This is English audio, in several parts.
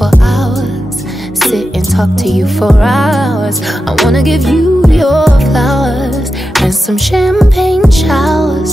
for hours. Sit and talk to you for hours. I wanna give you your flowers and some champagne showers.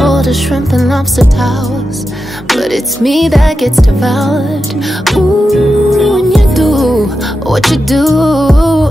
All the shrimp and lobster towers. But it's me that gets devoured. Ooh, when you do what you do,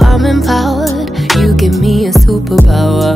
I'm empowered. You give me a superpower.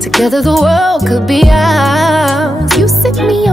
Together the world could be ours. You sit me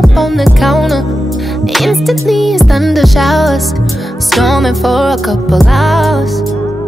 Storming for a couple hours.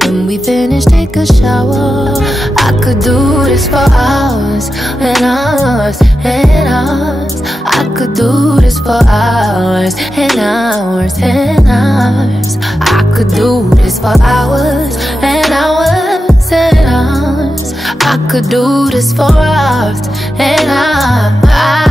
When we finish, take a shower. I could do this for hours and hours and hours. I could do this for hours and hours and hours. I could do this for hours and hours and hours. I could do this for hours and hours.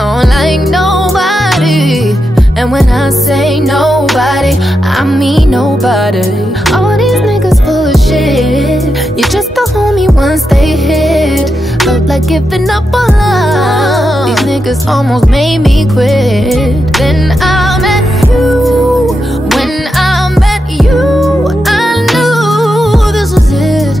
I mean nobody. All these niggas full of shit. You're just a homie once they hit. Felt like giving up on love. These niggas almost made me quit. Then I met you. When I met you, I knew this was it.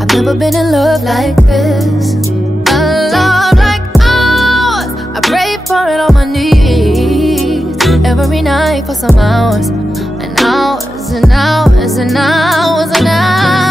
I've never been in love like every night for some hours and hours and hours and hours and hours.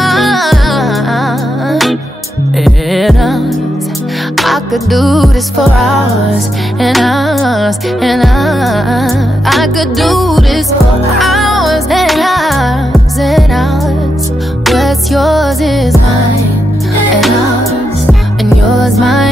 I could do this for hours and hours and hours. I could do this for hours and hours and hours. What's yours is mine and ours, and yours mine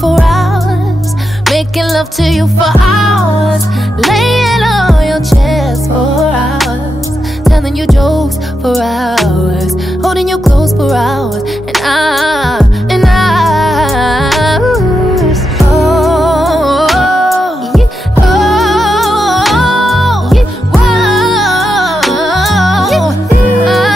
for hours, making love to you for hours, laying on your chest for hours, telling you jokes for hours, holding you close for hours, and I, and I.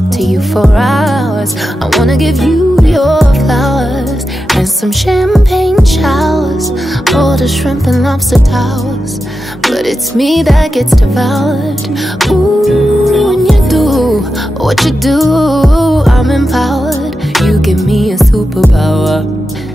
talk to you for hours. I wanna give you your flowers and some champagne showers. All the shrimp and lobster towers. But it's me that gets devoured. Ooh, when you do what you do, I'm empowered. You give me a superpower.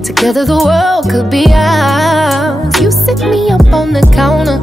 Together the world could be ours. You sit me up on the counter.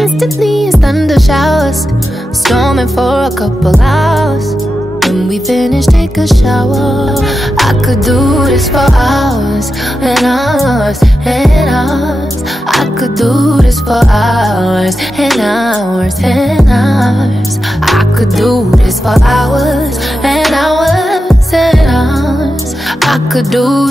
Instantly it's thunder showers. Storming for a couple hours. When we finish, take a shower. I could do this for hours and hours and hours. I could do this for hours and hours and hours. I could do this for hours and hours and hours. I could do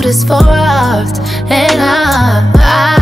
this for hours and hours.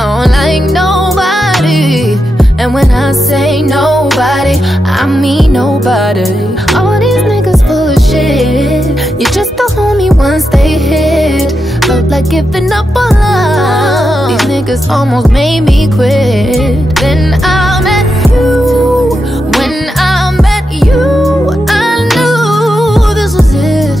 I say nobody, I mean nobody. All these niggas full of shit. You're just a homie once they hit. Felt like giving up on love. These niggas almost made me quit. Then I met you. When I met you, I knew this was it.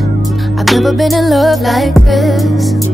I've never been in love like this.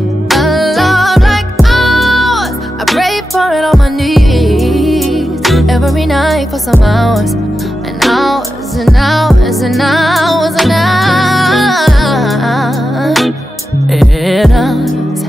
Every night for some hours and hours and hours and hours and hours and hours.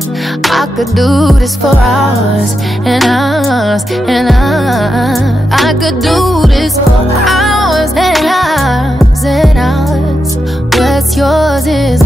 I could do this for hours and hours and hours. I could do this for hours and hours and hours. What's yours is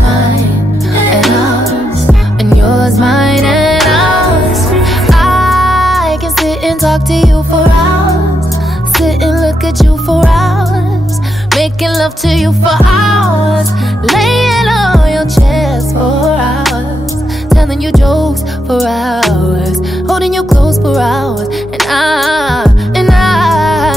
look at you for hours, making love to you for hours, laying on your chest for hours, telling you jokes for hours, holding you close for hours, and I.